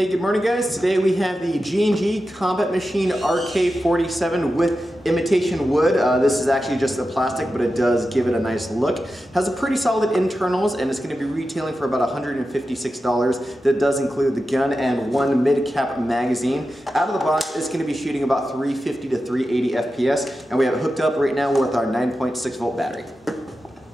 Hey, good morning guys. Today we have the G&G Combat Machine RK47 with imitation wood. Uh, this is actually just the plastic, but it does give it a nice look. Has a pretty solid internals and it's going to be retailing for about $156. That does include the gun and one mid-cap magazine. Out of the box, it's going to be shooting about 350 to 380 FPS and we have it hooked up right now with our 9.6 volt battery.